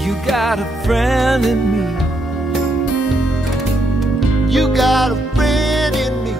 You got a friend in me. You got a friend in me.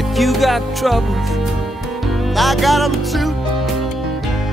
If you got troubles, I got them too.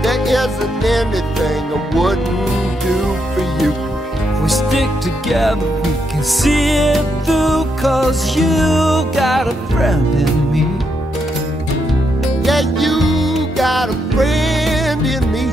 There isn't anything I wouldn't do for you. if we stick together, we can see it through. Cause you got a friend in me. Yeah, you got a friend in me.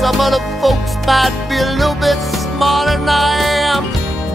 Some of the folks might be a little bit smarter than I am,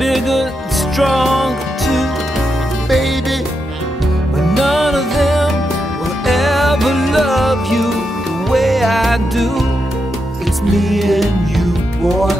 Bigger and stronger too. baby. But none of them will ever love you the way I do. It's me and you, boy.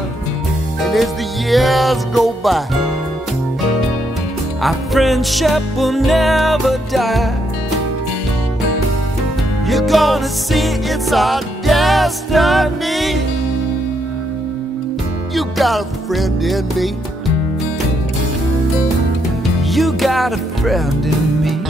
And as the years go by, Our friendship will never die. you're gonna see it's our destiny. You got a friend in me. You got a friend in me.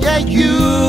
Yeah, you